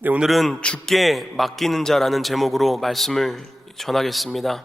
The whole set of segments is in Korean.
네, 오늘은 죽게 맡기는 자라는 제목으로 말씀을 전하겠습니다.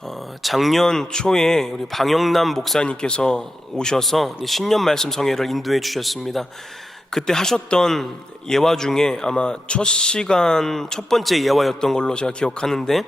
어, 작년 초에 우리 방영남 목사님께서 오셔서 신년 말씀 성회를 인도해 주셨습니다. 그때 하셨던 예화 중에 아마 첫 시간 첫 번째 예화였던 걸로 제가 기억하는데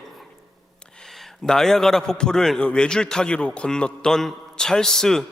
나야가라 폭포를 외줄타기로 건넜던 찰스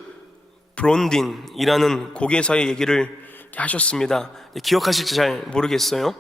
브론딘이라는 고개사의 얘기를 하셨습니다. 기억하실지 잘 모르겠어요.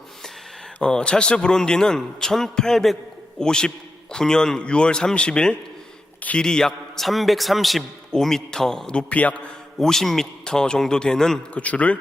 어, 찰스 브론딘은 1859년 6월 30일 길이 약 335m, 높이 약 50m 정도 되는 그 줄을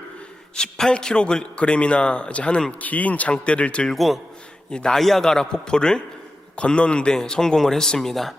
18kg이나 이제 하는 긴 장대를 들고 이 나이아가라 폭포를 건너는데 성공을 했습니다.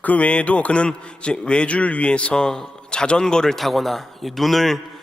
그 외에도 그는 이제 외줄 위에서 자전거를 타거나 이 눈을 어,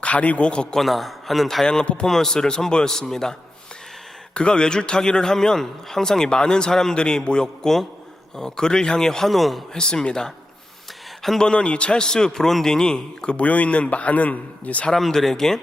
가리고 걷거나 하는 다양한 퍼포먼스를 선보였습니다. 그가 외줄타기를 하면 항상 이 많은 사람들이 모였고 어, 그를 향해 환호했습니다. 한 번은 이 찰스 브론딘이 그 모여 있는 많은 사람들에게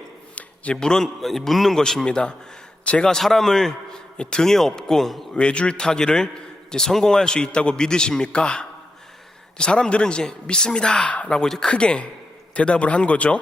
이제 묻는 것입니다. 제가 사람을 등에 업고 외줄타기를 성공할 수 있다고 믿으십니까? 사람들은 이제 믿습니다라고 이제 크게 대답을 한 거죠.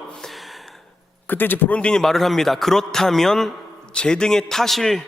그때 이제 브론딘이 말을 합니다. 그렇다면 제 등에 타실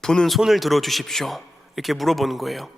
분은 손을 들어 주십시오. 이렇게 물어보는 거예요.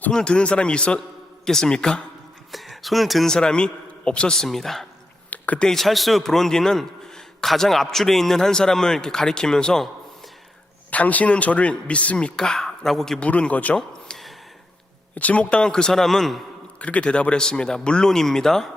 손을 드는 사람이 있었겠습니까? 손을 든 사람이 없었습니다. 그때 이 찰스 브론디는 가장 앞줄에 있는 한 사람을 가리키면서 당신은 저를 믿습니까? 라고 이렇게 물은 거죠. 지목당한 그 사람은 그렇게 대답을 했습니다. 물론입니다.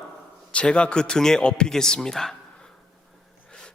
제가 그 등에 업히겠습니다.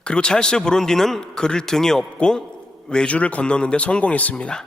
그리고 찰스 브론디는 그를 등에 업고 외주를 건너는데 성공했습니다.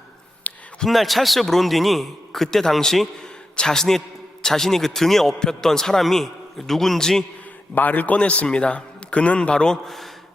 훗날 찰스 브론딘이 그때 당시 자신의 자신이 그 등에 업혔던 사람이 누군지 말을 꺼냈습니다. 그는 바로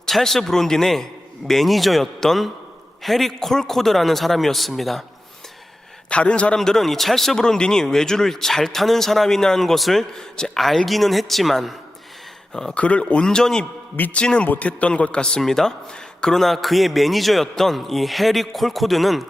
찰스 브론딘의 매니저였던 해리 콜코드라는 사람이었습니다. 다른 사람들은 이 찰스 브론딘이 외주를 잘 타는 사람이라는 것을 알기는 했지만 어, 그를 온전히 믿지는 못했던 것 같습니다. 그러나 그의 매니저였던 이 해리 콜코드는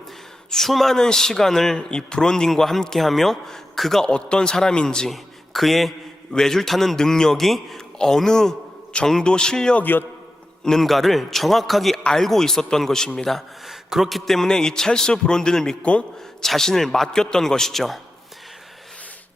수많은 시간을 이 브론딘과 함께하며 그가 어떤 사람인지 그의 외줄 타는 능력이 어느 정도 실력이었는가를 정확하게 알고 있었던 것입니다. 그렇기 때문에 이 찰스 브론딘을 믿고 자신을 맡겼던 것이죠.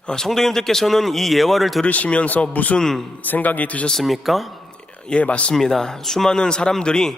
어, 성도님들께서는 이 예화를 들으시면서 무슨 생각이 드셨습니까? 예, 맞습니다. 수많은 사람들이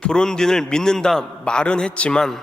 브론딘을 믿는다 말은 했지만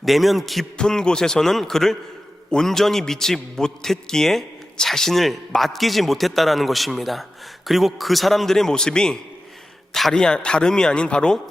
내면 깊은 곳에서는 그를 온전히 믿지 못했기에 자신을 맡기지 못했다라는 것입니다. 그리고 그 사람들의 모습이 다름이 아닌 바로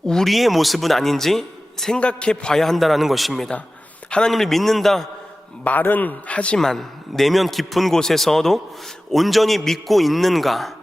우리의 모습은 아닌지 생각해 봐야 한다라는 것입니다. 하나님을 믿는다 말은 하지만 내면 깊은 곳에서도 온전히 믿고 있는가?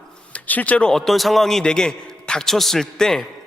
실제로 어떤 상황이 내게 닥쳤을 때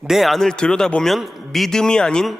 내 안을 들여다보면 믿음이 아닌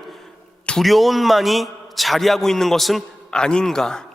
두려움만이 자리하고 있는 것은 아닌가?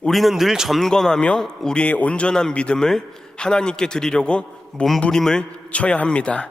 우리는 늘 점검하며 우리의 온전한 믿음을 하나님께 드리려고 몸부림을 쳐야 합니다.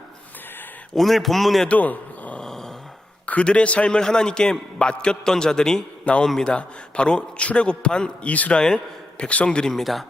오늘 본문에도 그들의 삶을 하나님께 맡겼던 자들이 나옵니다. 바로 출애굽한 이스라엘 백성들입니다.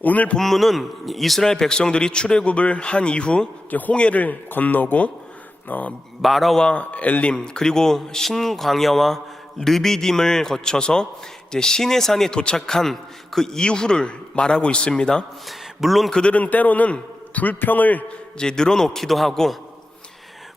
오늘 본문은 이스라엘 백성들이 출애굽을 한 이후 홍해를 건너고 어, 마라와 엘림 그리고 신광야와 르비딤을 거쳐서 이제 시내산에 도착한 그 이후를 말하고 있습니다. 물론 그들은 때로는 불평을 이제 늘어놓기도 하고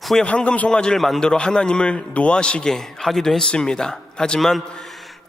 후에 황금 송아지를 만들어 하나님을 노하시게 하기도 했습니다. 하지만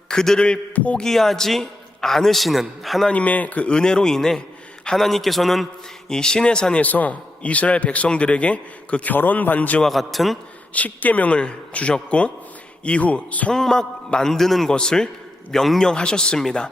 그들을 포기하지 않으시는 하나님의 그 은혜로 인해 하나님께서는 이 신의 산에서 이스라엘 백성들에게 그 결혼 반지와 같은 십계명을 주셨고 이후 성막 만드는 것을 명령하셨습니다.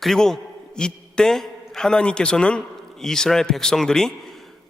그리고 이때 하나님께서는 이스라엘 백성들이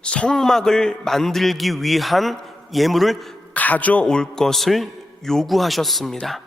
성막을 만들기 위한 예물을 가져올 것을 요구하셨습니다.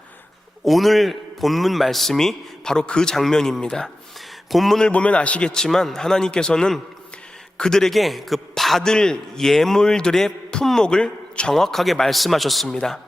오늘 본문 말씀이 바로 그 장면입니다. 본문을 보면 아시겠지만 하나님께서는 그들에게 그 받을 예물들의 품목을 정확하게 말씀하셨습니다.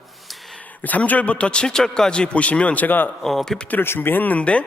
3절부터 7절까지 보시면 제가 어, PPT를 준비했는데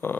어,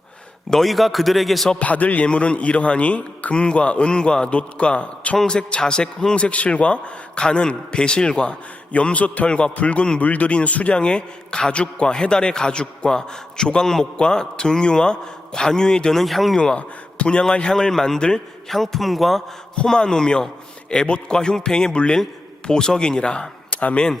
너희가 그들에게서 받을 예물은 이러하니 금과 은과 놋과 청색, 자색, 홍색 실과 가는 배실과 염소털과 붉은 물들인 수량의 가죽과 해달의 가죽과 조각목과 등유와 관유에 드는 향유와 분양할 향을 만들 향품과 호마노며 에봇과 흉팽에 물릴 보석이니라. 아멘.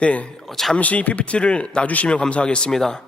네, 잠시 PPT를 놔주시면 감사하겠습니다.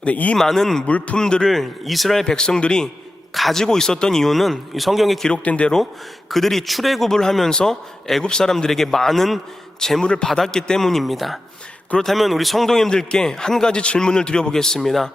네, 이 많은 물품들을 이스라엘 백성들이 가지고 있었던 이유는 이 성경에 기록된 대로 그들이 출애굽을 하면서 애굽 사람들에게 많은 재물을 받았기 때문입니다. 그렇다면 우리 성도님들께 한 가지 질문을 드려보겠습니다.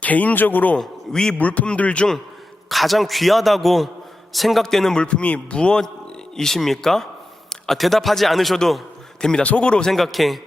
개인적으로 위 물품들 중 가장 귀하다고 생각되는 물품이 무엇이십니까? 아, 대답하지 않으셔도 됩니다. 속으로 생각해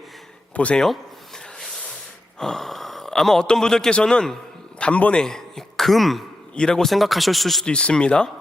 보세요. 아마 어떤 분들께서는 단번에 금이라고 생각하셨을 수도 있습니다.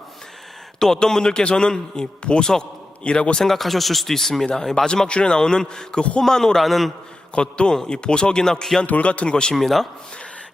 또 어떤 분들께서는 이 보석이라고 생각하셨을 수도 있습니다. 마지막 줄에 나오는 그 호마노라는 것도 이 보석이나 귀한 돌 같은 것입니다.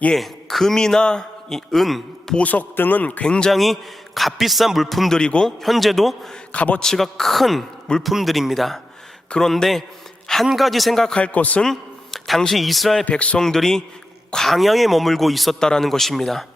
예, 금이나 이 은, 보석 등은 굉장히 값비싼 물품들이고 현재도 값어치가 큰 물품들입니다. 그런데 한 가지 생각할 것은 당시 이스라엘 백성들이 광야에 머물고 있었다라는 것입니다.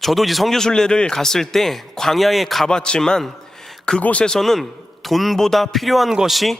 저도 이제 성교순례를 갔을 때 광야에 가봤지만 그곳에서는 돈보다 필요한 것이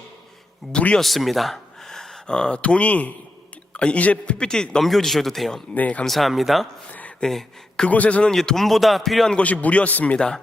물이었습니다. 어, 돈이 아, 이제 PPT 넘겨주셔도 돼요. 네, 감사합니다. 네, 그곳에서는 이제 돈보다 필요한 것이 물이었습니다.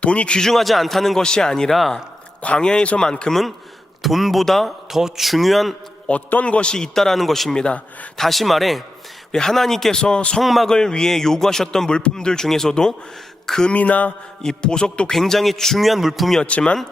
돈이 귀중하지 않다는 것이 아니라 광야에서만큼은 돈보다 더 중요한 어떤 것이 있다라는 것입니다. 다시 말해 하나님께서 성막을 위해 요구하셨던 물품들 중에서도 금이나 이 보석도 굉장히 중요한 물품이었지만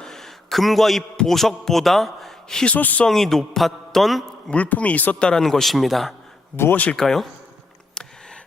금과 이 보석보다 희소성이 높았던 물품이 있었다라는 것입니다. 무엇일까요?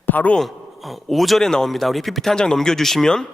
바로 5절에 나옵니다. 우리 PPT 한 장 넘겨주시면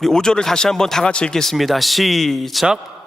우리 5절을 다시 한번 다 같이 읽겠습니다. 시작.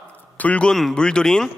붉은 물들인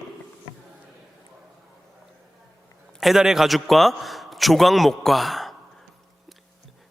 해달의 가죽과 조각목과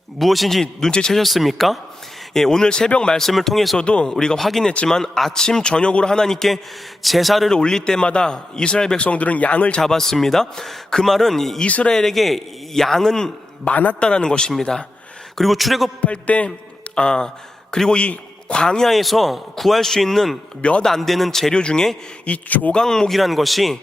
무엇인지 눈치채셨습니까? 예, 오늘 새벽 말씀을 통해서도 우리가 확인했지만 아침 저녁으로 하나님께 제사를 올릴 때마다 이스라엘 백성들은 양을 잡았습니다. 그 말은 이스라엘에게 양은 많았다라는 것입니다. 그리고 출애굽할 때 아, 그리고 이 광야에서 구할 수 있는 몇 안 되는 재료 중에 이 조각목이라는 것이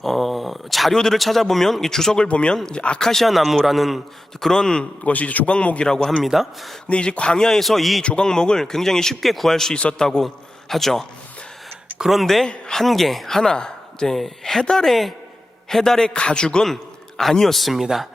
어, 자료들을 찾아보면 이 주석을 보면 아카시아 나무라는 그런 것이 이제 조각목이라고 합니다. 근데 이제 광야에서 이 조각목을 굉장히 쉽게 구할 수 있었다고 하죠. 그런데 한 개, 하나, 이제 해달의 해달의 가죽은 아니었습니다.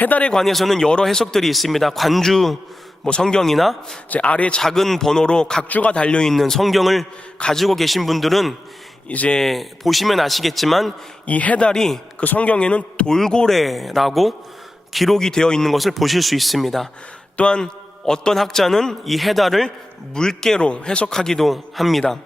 해달에 관해서는 여러 해석들이 있습니다. 관주 뭐 성경이나 아래 작은 번호로 각주가 달려 있는 성경을 가지고 계신 분들은 이제 보시면 아시겠지만 이 해달이 그 성경에는 돌고래라고 기록이 되어 있는 것을 보실 수 있습니다. 또한 어떤 학자는 이 해달을 물개로 해석하기도 합니다.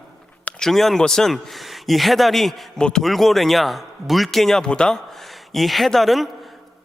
중요한 것은 이 해달이 뭐 돌고래냐 물개냐 보다 이 해달은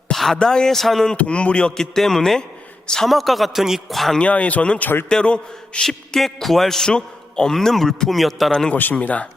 바다에 사는 동물이었기 때문에 사막과 같은 이 광야에서는 절대로 쉽게 구할 수 없는 물품이었다라는 것입니다.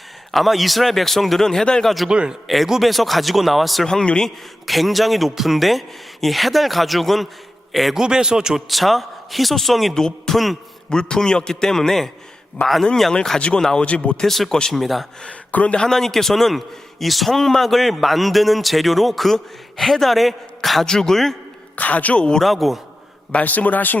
아마 이스라엘 백성들은 해달 가죽을 애굽에서 가지고 나왔을 확률이 굉장히 높은데 이 해달 가죽은 애굽에서조차 희소성이 높은 물품이었기 때문에 많은 양을 가지고 나오지 못했을 것입니다. 그런데 하나님께서는 이 성막을 만드는 재료로 그 해달의 가죽을 가져오라고 말씀을 하신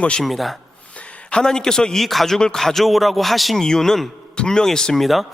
것입니다. 하나님께서 이 가죽을 가져오라고 하신 이유는 분명했습니다.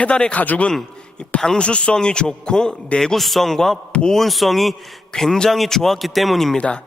해달의 가죽은 방수성이 좋고 내구성과 보온성이 굉장히 좋았기 때문입니다.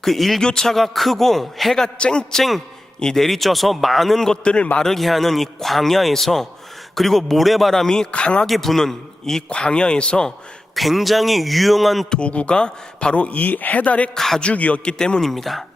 그 일교차가 크고 해가 쨍쨍 내리쪄서 많은 것들을 마르게 하는 이 광야에서 그리고 모래바람이 강하게 부는 이 광야에서 굉장히 유용한 도구가 바로 이 해달의 가죽이었기 때문입니다.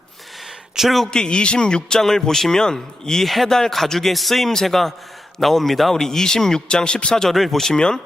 출애굽기 26장을 보시면 이 해달 가죽의 쓰임새가 나옵니다. 우리 26장 14절을 보시면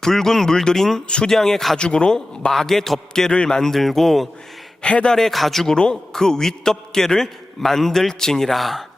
붉은 물들인 수량의 가죽으로 막의 덮개를 만들고 해달의 가죽으로 그 윗덮개를 만들지니라.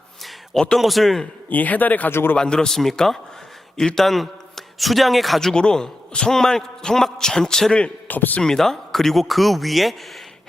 어떤 것을 이 해달의 가죽으로 만들었습니까? 일단 수량의 가죽으로 성막, 성막 전체를 덮습니다. 그리고 그 위에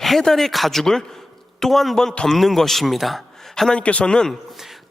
해달의 가죽을 또 한 번 덮는 것입니다. 하나님께서는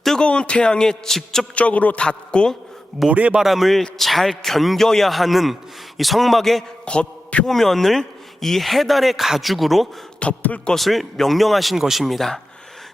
뜨거운 태양에 직접적으로 닿고 모래바람을 잘 견뎌야 하는 이 성막의 겉표면을 이 해달의 가죽으로 덮을 것을 명령하신 것입니다.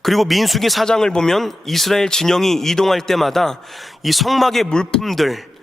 그리고 민수기 사장을 보면 이스라엘 진영이 이동할 때마다 이 성막의 물품들,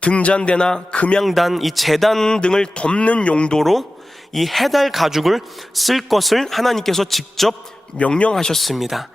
등잔대나 금양단, 이 재단 등을 덮는 용도로 이 해달 가죽을 쓸 것을 하나님께서 직접 명령하셨습니다.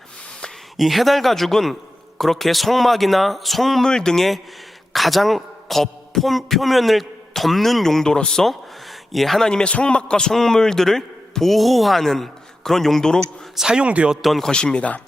이 해달 가죽은 그렇게 성막이나 성물 등의 가장 겉 표면을 덮는 용도로서 이 하나님의 성막과 성물들을 보호하는 그런 용도로 사용되었던 것입니다.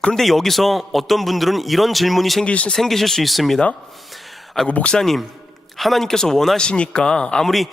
그런데 여기서 어떤 분들은 이런 질문이 생기실 수 있습니다. 아이고, 목사님, 하나님께서 원하시니까 아무리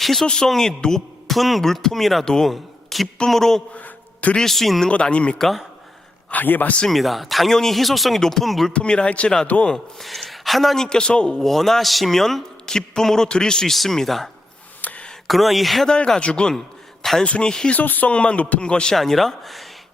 희소성이 높은 물품이라도 기쁨으로 드릴 수 있는 것 아닙니까? 아, 예, 맞습니다. 당연히 희소성이 높은 물품이라 할지라도 하나님께서 원하시면 기쁨으로 드릴 수 있습니다. 그러나 이 해달 가죽은 단순히 희소성만 높은 것이 아니라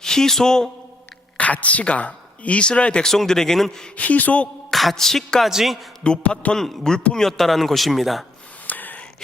희소 가치가 이스라엘 백성들에게는 희소 가치까지 높았던 물품이었다라는 것입니다.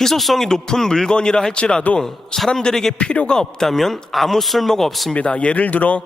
희소성이 높은 물건이라 할지라도 사람들에게 필요가 없다면 아무 쓸모가 없습니다. 예를 들어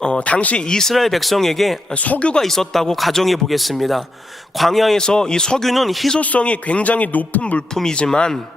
어, 당시 이스라엘 백성에게 석유가 있었다고 가정해 보겠습니다. 광야에서 이 석유는 희소성이 굉장히 높은 물품이지만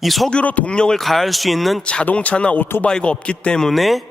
이 석유로 동력을 가할 수 있는 자동차나 오토바이가 없기 때문에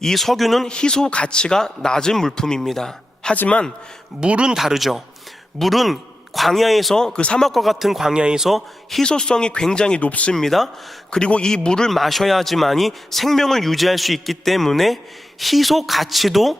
이 석유는 희소 가치가 낮은 물품입니다. 하지만 물은 다르죠. 물은 광야에서 그 사막과 같은 광야에서 희소성이 굉장히 높습니다. 그리고 이 물을 마셔야 지만이 생명을 유지할 수 있기 때문에 희소 가치도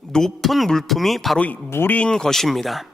높은 물품이 바로 물인 것입니다.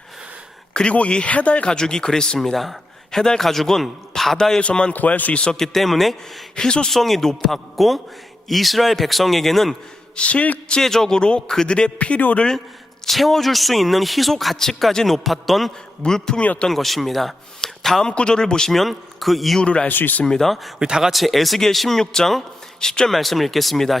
그리고 이 해달 가죽이 그랬습니다. 해달 가죽은 바다에서만 구할 수 있었기 때문에 희소성이 높았고 이스라엘 백성에게는 실제적으로 그들의 필요를 채워줄 수 있는 희소 가치까지 높았던 물품이었던 것입니다. 다음 구절을 보시면 그 이유를 알 수 있습니다. 우리 다 같이 에스겔 16장 10절 말씀을 읽겠습니다.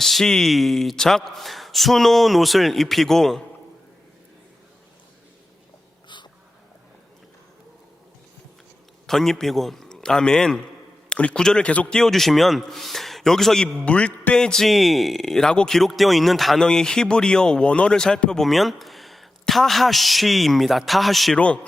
시작. 수놓은 옷을 입히고 덧입히고 아멘. 우리 구절을 계속 띄워주시면 여기서 이 물배지라고 기록되어 있는 단어의 히브리어 원어를 살펴보면 타하쉬입니다. 타하쉬로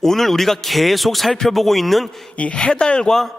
오늘 우리가 계속 살펴보고 있는 이 해달과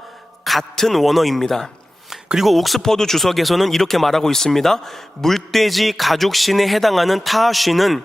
같은 원어입니다. 그리고 옥스퍼드 주석에서는 이렇게 말하고 있습니다. 물돼지 가죽신에 해당하는 타하쉬는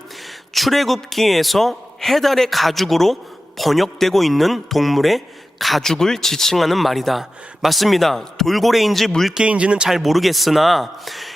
출애굽기에서 해달의 가죽으로 번역되고 있는 동물의 가죽을 지칭하는 말이다. 맞습니다. 돌고래인지 물개인지는 잘 모르겠으나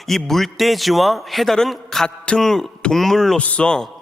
이 물돼지와 해달은 같은 동물로서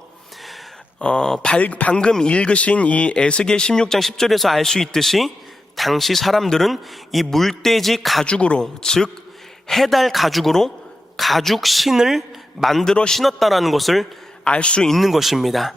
어, 방금 읽으신 이 에스겔 16장 10절에서 알 수 있듯이 당시 사람들은 이 물돼지 가죽으로 즉 해달 가죽으로 가죽 신을 만들어 신었다라는 것을 알 수 있는 것입니다.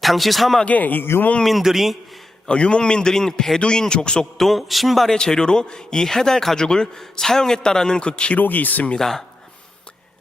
당시 사막에 유목민들이 어, 유목민들인 베두인 족속도 신발의 재료로 이 해달 가죽을 사용했다라는 그 기록이 있습니다.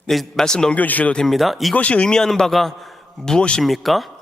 네, 말씀 넘겨주셔도 됩니다. 이것이 의미하는 바가 무엇입니까?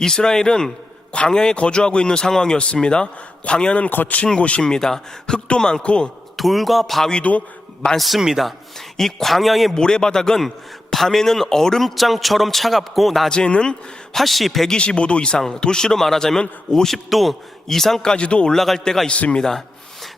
이스라엘은 광야에 거주하고 있는 상황이었습니다. 광야는 거친 곳입니다. 흙도 많고 돌과 바위도 많습니다. 이 광야의 모래바닥은 밤에는 얼음장처럼 차갑고 낮에는 화씨 125도 이상, 도시로 말하자면 50도 이상까지도 올라갈 때가 있습니다.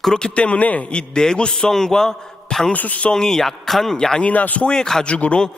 그렇기 때문에 이 내구성과 방수성이 약한 양이나 소의 가죽으로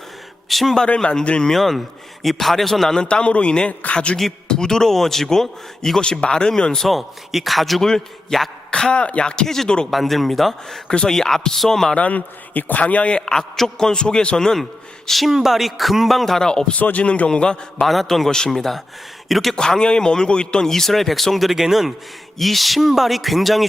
신발을 만들면 이 발에서 나는 땀으로 인해 가죽이 부드러워지고 이것이 마르면서 이 가죽을 약 하, 약해지도록 만듭니다. 그래서 이 앞서 말한 이 광야의 악조건 속에서는 신발이 금방 닳아 없어지는 경우가 많았던 것입니다. 이렇게 광야에 머물고 있던 이스라엘 백성들에게는 이 신발이 굉장히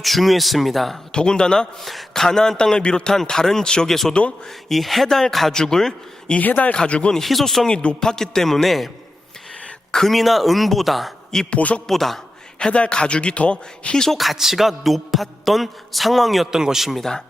중요했습니다. 더군다나 가나안 땅을 비롯한 다른 지역에서도 이 해달 가죽을 이 해달 가죽은 희소성이 높았기 때문에 금이나 은보다 이 보석보다 해달 가죽이 더 희소 가치가 높았던 상황이었던 것입니다.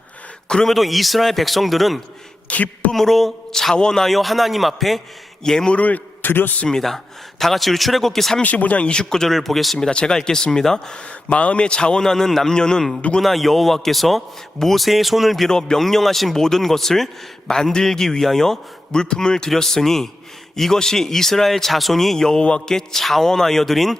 그럼에도 이스라엘 백성들은 기쁨으로 자원하여 하나님 앞에 예물을 드렸습니다. 다 같이 우리 출애굽기 35장 29절을 보겠습니다. 제가 읽겠습니다. 마음에 자원하는 남녀는 누구나 여호와께서 모세의 손을 빌어 명령하신 모든 것을 만들기 위하여 물품을 드렸으니 이것이 이스라엘 자손이 여호와께 자원하여 드린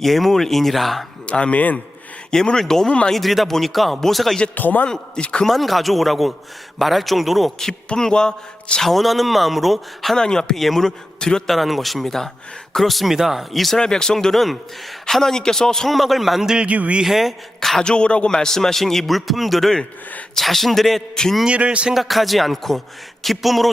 예물이니라. 아멘. 예물을 너무 많이 드리다 보니까 모세가 이제 더만 그만 가져오라고 말할 정도로 기쁨과 자원하는 마음으로 하나님 앞에 예물을 드렸다라는 것입니다. 그렇습니다. 이스라엘 백성들은 하나님께서 성막을 만들기 위해 가져오라고 말씀하신 이 물품들을 자신들의 뒷일을 생각하지 않고 기쁨으로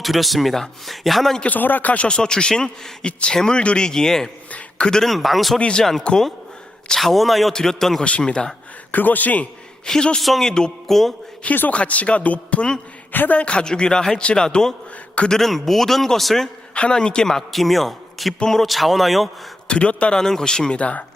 드렸습니다. 하나님께서 허락하셔서 주신 이 재물 드리기에 그들은 망설이지 않고 자원하여 드렸던 것입니다. 그것이 희소성이 높고 희소 가치가 높은 해달 가죽이라 할지라도 그들은 모든 것을 하나님께 맡기며 기쁨으로 자원하여 드렸다라는 것입니다.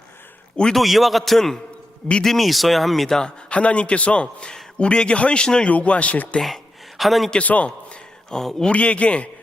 우리도 이와 같은 믿음이 있어야 합니다. 하나님께서 우리에게 헌신을 요구하실 때 하나님께서 어, 우리에게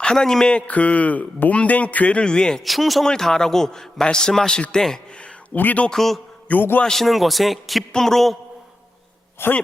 하나님의 그 몸된 교회를 위해 충성을 다하라고 말씀하실 때 우리도 그 요구하시는 것에 기쁨으로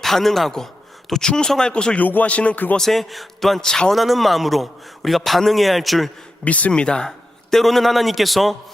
반응하고 또 충성할 것을 요구하시는 그것에 또한 자원하는 마음으로 우리가 반응해야 할 줄 믿습니다. 때로는 하나님께서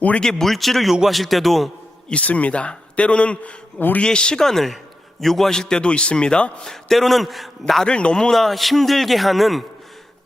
우리에게 물질을 요구하실 때도 있습니다. 때로는 우리의 시간을 요구하실 때도 있습니다. 때로는 나를 너무나 힘들게 하는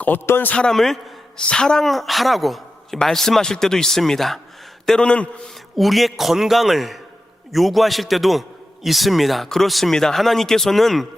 어떤 사람을 사랑하라고 말씀하실 때도 있습니다. 때로는 우리의 건강을 요구하실 때도 있습니다. 그렇습니다. 하나님께서는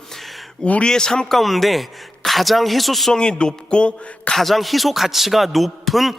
우리의 삶 가운데 가장 희소성이 높고 가장 희소 가치가 높은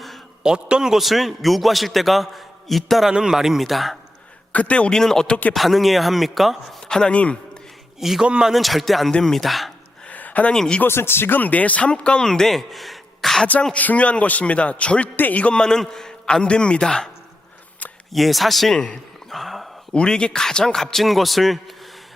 어떤 것을 요구하실 때가 있다라는 말입니다. 그때 우리는 어떻게 반응해야 합니까? 하나님, 이것만은 절대 안 됩니다. 하나님, 이것은 지금 내 삶 가운데 가장 중요한 것입니다. 절대 이것만은 안 됩니다. 예, 사실 우리에게 가장 값진 것을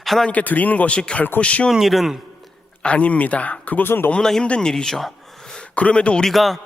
하나님께 드리는 것이 결코 쉬운 일은 아닙니다. 그것은 너무나 힘든 일이죠. 그럼에도 우리가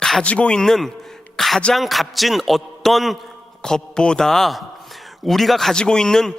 가지고 있는 가장 값진 어떤 것보다 우리가 가지고 있는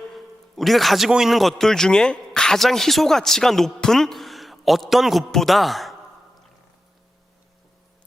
우리가 가지고 있는 것들 중에 가장 희소 가치가 높은 어떤 것보다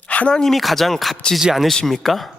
하나님이 가장 값지지 않으십니까?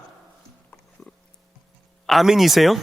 아멘이세요?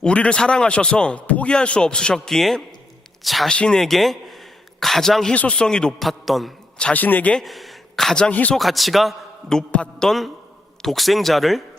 우리를 사랑하셔서 포기할 수 없으셨기에 자신에게 가장 희소성이 높았던, 자신에게 가장 희소 가치가 높았던 독생자를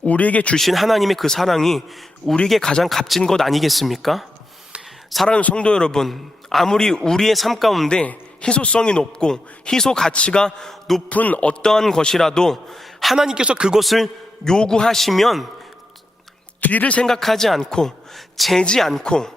우리에게 주신 하나님의 그 사랑이 우리에게 가장 값진 것 아니겠습니까? 사랑하는 성도 여러분, 아무리 우리의 삶 가운데 희소성이 높고 희소 가치가 높은 어떠한 것이라도 하나님께서 그것을 요구하시면 뒤를 생각하지 않고 재지 않고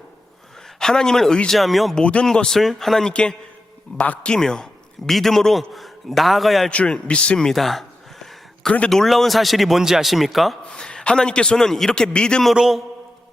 하나님을 의지하며 모든 것을 하나님께 맡기며 믿음으로 나아가야 할 줄 믿습니다. 그런데 놀라운 사실이 뭔지 아십니까? 하나님께서는 이렇게 믿음으로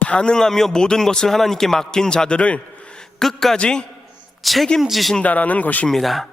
반응하며 모든 것을 하나님께 맡긴 자들을 끝까지 책임지신다라는 것입니다.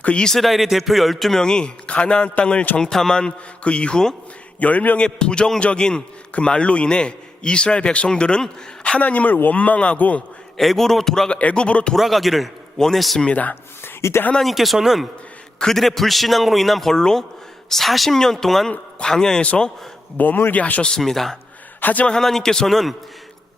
그 이스라엘의 대표 12명이 가나안 땅을 정탐한 그 이후 10명의 부정적인 그 말로 인해 이스라엘 백성들은 하나님을 원망하고 애굽으로 돌아가 애굽으로 돌아가기를 원했습니다. 이때 하나님께서는 그들의 불신앙으로 인한 벌로 40년 동안 광야에서 머물게 하셨습니다. 하지만 하나님께서는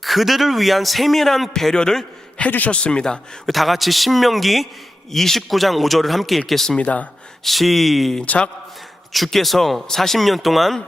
그들을 위한 세밀한 배려를 해주셨습니다. 다 같이 신명기 29장 5절을 함께 읽겠습니다. 시작. 주께서 40년 동안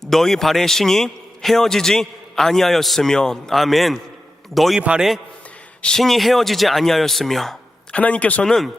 너희 발의 신이 헤어지지 아니하였으며 아멘. 너희 발에 신이 헤어지지 아니하였으며 하나님께서는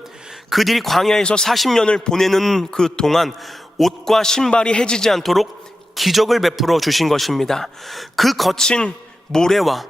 그들이 광야에서 40년을 보내는 그 동안 옷과 신발이 해지지 않도록 기적을 베풀어 주신 것입니다. 그 거친 모래와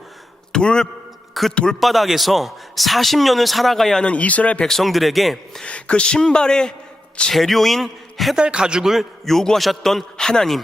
돌, 그 돌바닥에서 40년을 살아가야 하는 이스라엘 백성들에게 그 신발의 재료인 해달 가죽을 요구하셨던 하나님.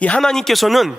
이 하나님께서는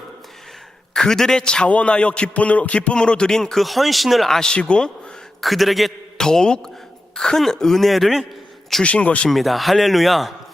그들의 자원하여 기쁨으로, 기쁨으로 드린 그 헌신을 아시고 그들에게 더욱 큰 은혜를 주신 것입니다. 할렐루야.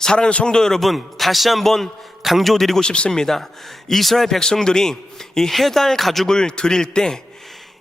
사랑하는 성도 여러분, 다시 한번 강조드리고 싶습니다. 이스라엘 백성들이 이 해달 가죽을 드릴 때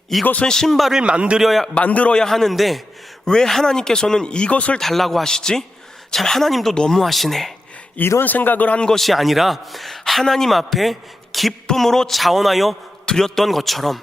이것은 신발을 만들어야, 만들어야 하는데 왜 하나님께서는 이것을 달라고 하시지? 참 하나님도 너무하시네. 이런 생각을 한 것이 아니라 하나님 앞에 기쁨으로 자원하여 드렸던 것처럼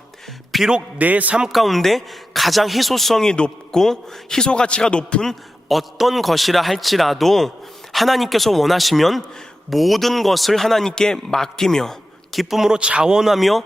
비록 내 삶 가운데 가장 희소성이 높고 희소 가치가 높은 어떤 것이라 할지라도 하나님께서 원하시면 모든 것을 하나님께 맡기며 기쁨으로 자원하며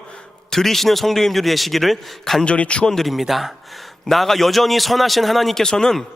드리시는 성도님들이 되시기를 간절히 축원드립니다. 나아가 여전히 선하신 하나님께서는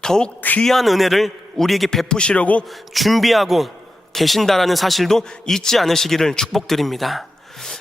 더욱 귀한 은혜를 우리에게 베푸시려고 준비하고 계신다라는 사실도 잊지 않으시기를 축복드립니다.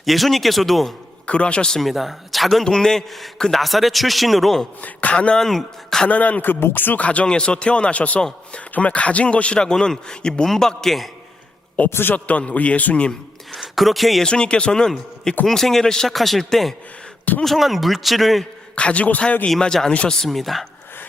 예수님께서도 그러하셨습니다. 작은 동네 그 나사렛 출신으로 가난한 가난한 그 목수 가정에서 태어나셔서 정말 가진 것이라고는 이 몸밖에 없으셨던 우리 예수님. 그렇게 예수님께서는 이 공생애를 시작하실 때 풍성한 물질을 가지고 사역에 임하지 않으셨습니다.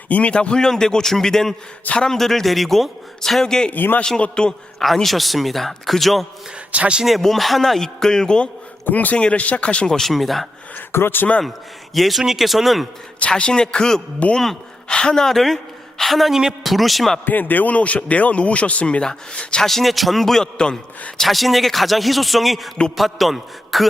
이미 다 훈련되고 준비된 사람들을 데리고 사역에 임하신 것도 아니셨습니다. 그저 자신의 몸 하나 이끌고 공생애를 시작하신 것입니다. 그렇지만 예수님께서는 자신의 그 몸 하나를 하나님의 부르심 앞에 내어놓으셨습니다. 자신의 전부였던, 자신에게 가장 희소성이 높았던 그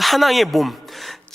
하나의 몸,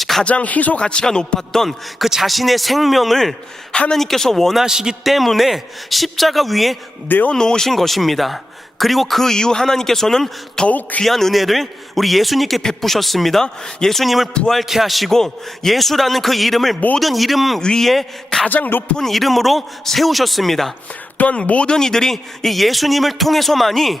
가장 희소 가치가 높았던 그 자신의 생명을 하나님께서 원하시기 때문에 십자가 위에 내어놓으신 것입니다. 그리고 그 이후 하나님께서는 더욱 귀한 은혜를 우리 예수님께 베푸셨습니다. 예수님을 부활케 하시고 예수라는 그 이름을 모든 이름 위에 가장 높은 이름으로 세우셨습니다. 또한 모든 이들이 이 예수님을 통해서만이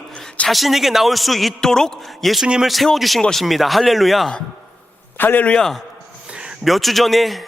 자신에게 나올 수 있도록 예수님을 세워주신 것입니다. 할렐루야. 할렐루야. 몇 주 전에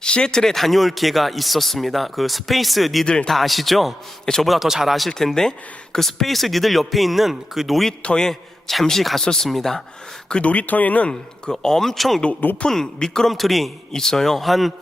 시애틀에 다녀올 기회가 있었습니다. 그 스페이스 니들 다 아시죠? 예, 저보다 더 잘 아실 텐데 그 스페이스 니들 옆에 있는 그 놀이터에 잠시 갔었습니다. 그 놀이터에는 그 엄청 노, 높은 미끄럼틀이 있어요. 한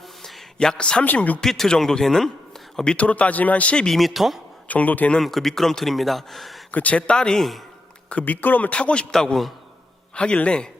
약 36피트 정도 되는 어, 미터로 따지면 한 12미터 정도 되는 그 미끄럼틀입니다. 그 제 딸이 그 미끄럼을 타고 싶다고 하길래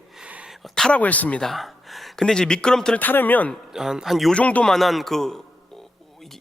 타라고 했습니다. 근데 이제 미끄럼틀을 타려면 한요 정도만한 그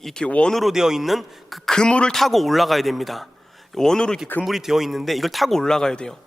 이렇게 원으로 되어 있는 그 그물을 타고 올라가야 됩니다. 원으로 이렇게 그물이 되어 있는데 이걸 타고 올라가야 돼요.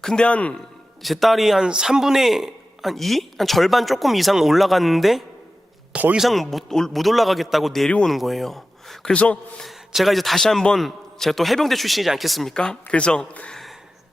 근데 한 제 딸이 한 3분의 한 2? 한 절반 조금 이상 올라갔는데 더 이상 못, 못 올라가겠다고 내려오는 거예요. 그래서 제가 이제 다시 한번 제가 또 해병대 출신이지 않겠습니까? 그래서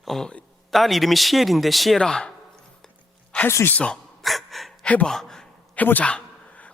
어, 딸 이름이 시엘인데 시엘아 할 수 있어. 해봐. 해보자.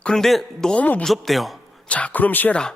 그런데 너무 무섭대요. 자, 그럼 시엘아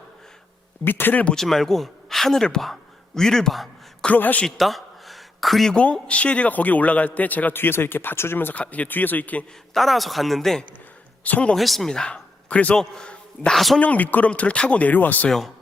밑에를 보지 말고 하늘을 봐. 위를 봐. 그럼 할 수 있다? 그리고 시엘이가 거기 올라갈 때 제가 뒤에서 이렇게 받쳐주면서 가, 이렇게 뒤에서 이렇게 따라와서 갔는데 성공했습니다. 그래서 나선형 미끄럼틀을 타고 내려왔어요.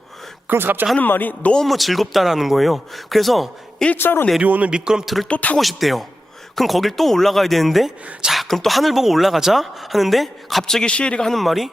그래서 갑자기 하는 말이 너무 즐겁다라는 거예요. 그래서 일자로 내려오는 미끄럼틀을 또 타고 싶대요. 그럼 거길 또 올라가야 되는데, 자, 그럼 또 하늘 보고 올라가자 하는데, 갑자기 시에리가 하는 말이,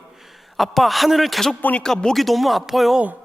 아빠, 하늘을 계속 보니까 목이 너무 아파요.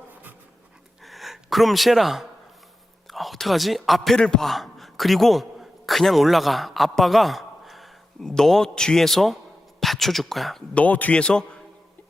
그럼 시에라, 아, 어떡하지? 앞에를 봐. 그리고 그냥 올라가. 아빠가 너 뒤에서 받쳐줄 거야. 너 뒤에서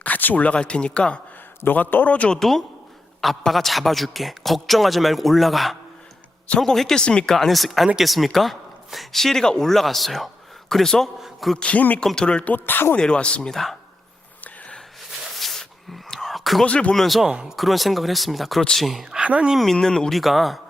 같이 올라갈 테니까 너가 떨어져도 아빠가 잡아줄게. 걱정하지 말고 올라가. 성공했겠습니까? 안, 했, 안 했겠습니까? 시리가 올라갔어요. 그래서 그긴 미끄럼틀을 또 타고 내려왔습니다. 그것을 보면서 그런 생각을 했습니다. 그렇지. 하나님 믿는 우리가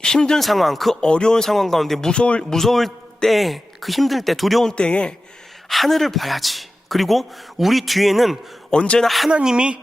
힘든 상황, 그 어려운 상황 가운데 무서울, 무서울 때, 그 힘들 때, 두려운 때에 하늘을 봐야지. 그리고 우리 뒤에는 언제나 하나님이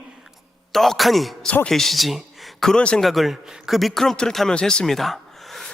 떡하니 서 계시지. 그런 생각을 그 미끄럼틀을 타면서 했습니다.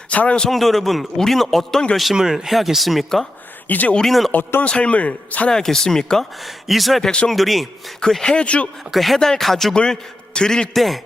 사랑하는 성도 여러분, 우리는 어떤 결심을 해야겠습니까? 이제 우리는 어떤 삶을 살아야겠습니까? 이스라엘 백성들이 그 해주, 그 해달 가죽을 드릴 때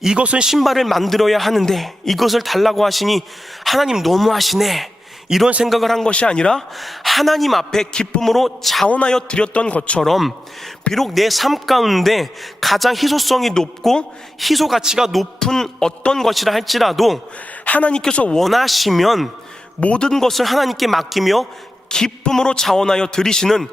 이것은 신발을 만들어야 하는데 이것을 달라고 하시니 하나님 너무하시네. 이런 생각을 한 것이 아니라 하나님 앞에 기쁨으로 자원하여 드렸던 것처럼 비록 내 삶 가운데 가장 희소성이 높고 희소 가치가 높은 어떤 것이라 할지라도 하나님께서 원하시면 모든 것을 하나님께 맡기며 기쁨으로 자원하여 드리시는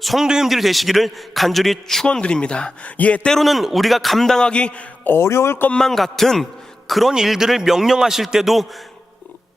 성도님들이 되시기를 간절히 축원드립니다. 예, 때로는 우리가 감당하기 어려울 것만 같은 그런 일들을 명령하실 때도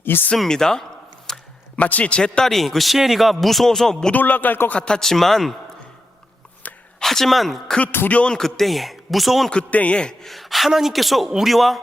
있습니다. 마치 제 딸이 그 시엘이가 무서워서 못 올라갈 것 같았지만 하지만 그 두려운 그때에 무서운 그때에 하나님께서 우리와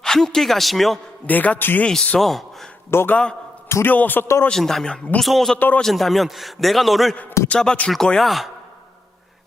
함께 가시며 내가 뒤에 있어 너가 두려워서 떨어진다면 무서워서 떨어진다면 내가 너를 붙잡아 줄 거야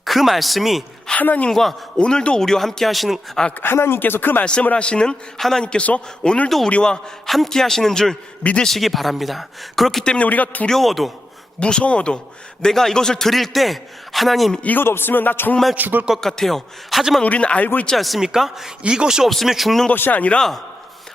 그 말씀이 하나님과 오늘도 우리와 함께 하시는 아 하나님께서 그 말씀을 하시는 하나님께서 오늘도 우리와 함께 하시는 줄 믿으시기 바랍니다. 그렇기 때문에 우리가 두려워도 무서워도 내가 이것을 드릴 때 하나님 이것 없으면 나 정말 죽을 것 같아요. 하지만 우리는 알고 있지 않습니까? 이것이 없으면 죽는 것이 아니라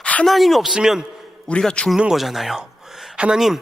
하나님이 없으면 우리가 죽는 거잖아요. 하나님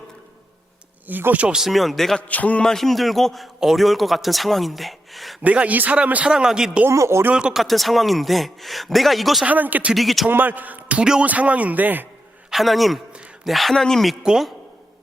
이것이 없으면 내가 정말 힘들고 어려울 것 같은 상황인데, 내가 이 사람을 사랑하기 너무 어려울 것 같은 상황인데, 내가 이것을 하나님께 드리기 정말 두려운 상황인데, 하나님, 내 하나님 믿고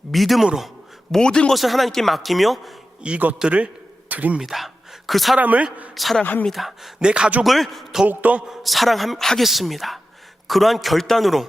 믿음으로 모든 것을 하나님께 맡기며 이것들을 드립니다. 그 사람을 사랑합니다. 내 가족을 더욱더 사랑하겠습니다. 그러한 결단으로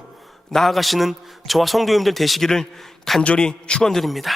나아가시는 저와 성도님들 되시기를 간절히 축원드립니다.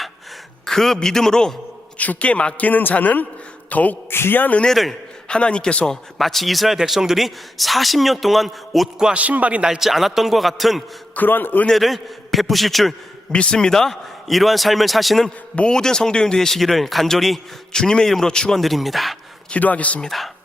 그 믿음으로 주께 맡기는 자는 더욱 귀한 은혜를 하나님께서 마치 이스라엘 백성들이 40년 동안 옷과 신발이 낡지 않았던 것 같은 그러한 은혜를 베푸실 줄 믿습니다. 이러한 삶을 사시는 모든 성도님들 되시기를 간절히 주님의 이름으로 축원드립니다. 기도하겠습니다.